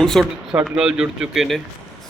ਹੁਣ ਸਾਡੇ ਸਾਡੇ ਨਾਲ ਜੁੜ ਚੁੱਕੇ ਨੇ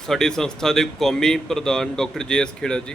ਸਾਡੀ ਸੰਸਥਾ ਦੇ ਕੌਮੀ ਪ੍ਰਧਾਨ ਡਾਕਟਰ ਜੇ ਐਸ ਖੇੜਾ ਜੀ।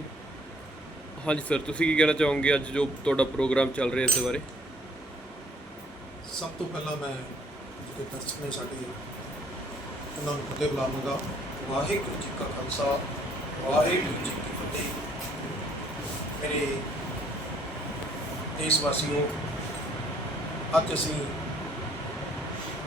ਹਾਂਜੀ ਸਰ, ਤੁਸੀਂ ਕੀ ਕਹਿਣਾ ਚਾਹੋਗੇ ਅੱਜ ਜੋ ਤੁਹਾਡਾ ਪ੍ਰੋਗਰਾਮ ਚੱਲ ਰਿਹਾ ਇਸ ਦੇ ਬਾਰੇ? ਸਭ ਤੋਂ ਪਹਿਲਾਂ ਮੈਂ ਜਿਹੜੇ ਦਰਸ਼ਕ ਨੇ ਸਾਡੇ ਉਹਨਾਂ ਨੂੰ ਫਤਿਹ ਬੁਲਾਵਾਂਗਾ। ਵਾਹਿਗੁਰੂ ਜੀ ਕਾ ਖਾਲਸਾ, ਵਾਹਿਗੁਰੂ ਜੀ ਕੀ ਫਤਿਹ। ਮੇਰੇ ਦੇਸ਼ ਵਾਸੀਓ, ਅੱਜ ਅਸੀਂ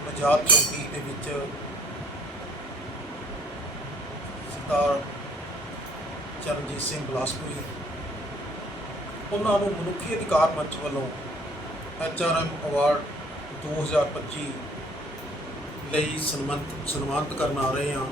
ਨਜਾਤ ਚੌਕੀ ਦੇ ਵਿੱਚ ਸਰਦਾਰ ਚਰਨਜੀਤ ਸਿੰਘ ਬਲਾਸਪੁਰੀ ਉਹਨਾਂ ਨੂੰ ਮਨੁੱਖੀ ਅਧਿਕਾਰ ਮੰਚ ਵੱਲੋਂ ਐਚਆਰਐਮ ਅਵਾਰਡ 2025 ਲਈ ਸਨਮਾਨਿਤ ਸਨਮਾਨਿਤ ਕਰਨ ਆ ਰਹੇ ਹਾਂ।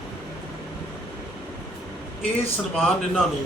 ਇਹ ਸਨਮਾਨ ਇਹਨਾਂ ਨੂੰ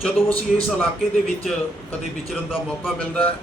ਜਦੋਂ ਅਸੀਂ ਇਸ ਇਲਾਕੇ ਦੇ ਵਿੱਚ ਕਦੇ ਵਿਚਰਨ ਦਾ ਮੌਕਾ ਮਿਲਦਾ ਹੈ,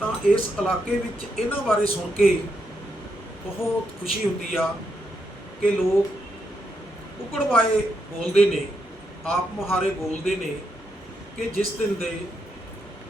ਤਾਂ ਇਸ ਇਲਾਕੇ ਵਿੱਚ ਇਹਨਾਂ ਬਾਰੇ ਸੁਣ ਕੇ ਬਹੁਤ ਖੁਸ਼ੀ ਹੁੰਦੀ ਆ ਕਿ ਲੋਕ ਉਕੜਵਾਏ ਬੋਲਦੇ ਨੇ, ਆਪ ਮੁਹਾਰੇ ਬੋਲਦੇ ਨੇ ਕਿ ਜਿਸ ਦਿਨ ਦੇ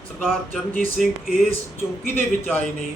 ਸਰਦਾਰ ਚਰਨਜੀਤ ਸਿੰਘ ਇਸ ਚੌਕੀ ਦੇ ਵਿੱਚ ਆਏ ਨੇ,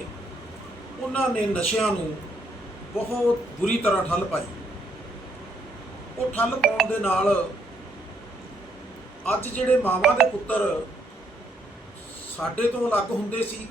ਉਹਨਾਂ ਨੇ ਨਸ਼ਿਆਂ ਨੂੰ ਬਹੁਤ ਬੁਰੀ ਤਰ੍ਹਾਂ ਠੱਲ ਪਾਈ। ਉਹ ਠੱਲ ਪਾਉਣ ਦੇ ਨਾਲ ਅੱਜ ਜਿਹੜੇ ਮਾਵਾਂ ਦੇ ਪੁੱਤਰ ਸਾਡੇ ਤੋਂ ਅਲੱਗ ਹੁੰਦੇ ਸੀ,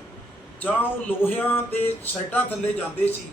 ਜਾਂ ਉਹ ਲੋਹਿਆਂ ਦੇ ਸੈਟਾਂ ਥੱਲੇ ਜਾਂਦੇ ਸੀ,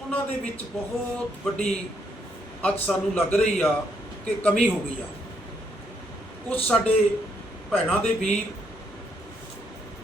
ਉਹਨਾਂ ਦੇ ਵਿੱਚ ਬਹੁਤ ਵੱਡੀ ਅੱਜ ਸਾਨੂੰ ਲੱਗ ਰਹੀ ਆ ਕਿ ਕਮੀ ਹੋ ਗਈ ਆ। ਕੁਝ ਸਾਡੇ ਭੈਣਾਂ ਦੇ ਵੀਰ,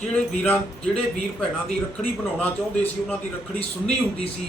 ਜਿਹੜੇ ਵੀਰਾਂ, ਜਿਹੜੇ ਵੀਰ ਭੈਣਾਂ ਦੀ ਰੱਖੜੀ ਬਣਾਉਣਾ ਚਾਹੁੰਦੇ ਸੀ, ਉਹਨਾਂ ਦੀ ਰੱਖੜੀ ਸੁੰਨੀ ਹੁੰਦੀ ਸੀ।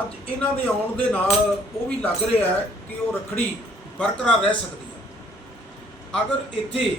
ਅੱਜ ਇਹਨਾਂ ਦੇ ਆਉਣ ਦੇ ਨਾਲ ਉਹ ਵੀ ਲੱਗ ਰਿਹਾ ਹੈ ਕਿ ਉਹ ਰੱਖੜੀ ਬਰਕਰਾਰ ਰਹਿ ਸਕਦੀ ਹੈ ਅਗਰ ਇੱਥੇ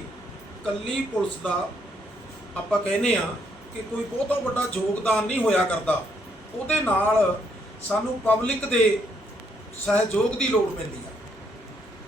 ਕੱਲੀ ਪੁਲਿਸ ਦਾ ਆਪਾਂ ਕਹਿੰਦੇ ਆ ਕਿ ਕੋਈ ਬਹੁਤਾ ਵੱਡਾ ਯੋਗਦਾਨ ਨਹੀਂ ਹੋਇਆ ਕਰਦਾ, ਉਹਦੇ ਨਾਲ ਸਾਨੂੰ ਪਬਲਿਕ ਦੇ ਸਹਿਯੋਗ ਦੀ ਲੋੜ ਪੈਂਦੀ ਆ।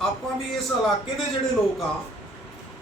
ਆਪਾਂ ਵੀ ਇਸ ਇਲਾਕੇ ਦੇ ਜਿਹੜੇ ਲੋਕ ਆ,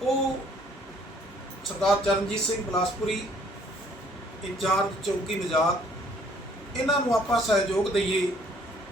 ਉਹ ਸਰਦਾਰ ਚਰਨਜੀਤ ਸਿੰਘ ਬਲਾਸਪੁਰੀ, ਇੰਚਾਰਜ ਚੌਕੀ ਨਜਾਤ, ਇਹਨਾਂ ਨੂੰ ਆਪਾਂ ਸਹਿਯੋਗ ਦਈਏ,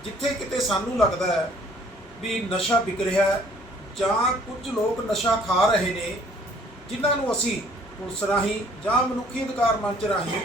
ਜਿੱਥੇ ਕਿਤੇ ਸਾਨੂੰ ਲੱਗਦਾ ਹੈ ਵੀ ਨਸ਼ਾ ਵਿਕ ਰਿਹਾ ਹੈ ਜਾਂ ਕੁਝ ਲੋਕ ਨਸ਼ਾ ਖਾ ਰਹੇ ਨੇ, ਜਿਨ੍ਹਾਂ ਨੂੰ ਅਸੀਂ ਪੁਲਿਸ ਰਾਹੀਂ ਜਾਂ ਮਨੁੱਖੀ ਅਧਿਕਾਰ ਮੰਚ ਰਾਹੀਂ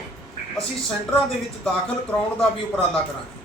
ਅਸੀਂ ਸੈਂਟਰਾਂ ਦੇ ਵਿੱਚ ਦਾਖਲ ਕਰਾਉਣ ਦਾ ਵੀ ਉਪਰਾਲਾ ਕਰਾਂਗੇ।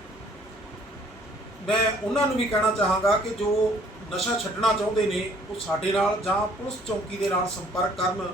ਮੈਂ ਉਹਨਾਂ ਨੂੰ ਵੀ ਕਹਿਣਾ ਚਾਹਾਂਗਾ ਕਿ ਜੋ ਨਸ਼ਾ ਛੱਡਣਾ ਚਾਹੁੰਦੇ ਨੇ, ਉਹ ਸਾਡੇ ਨਾਲ ਜਾਂ ਪੁਲਿਸ ਚੌਕੀ ਦੇ ਨਾਲ ਸੰਪਰਕ ਕਰਨ,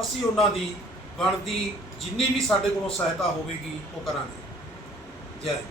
ਅਸੀਂ ਉਹਨਾਂ ਦੀ ਬਣਦੀ ਜਿੰਨੀ ਵੀ ਸਾਡੇ ਕੋਲੋਂ ਸਹਾਇਤਾ ਹੋਵੇਗੀ, ਉਹ ਕਰਾਂਗੇ। ਜੈ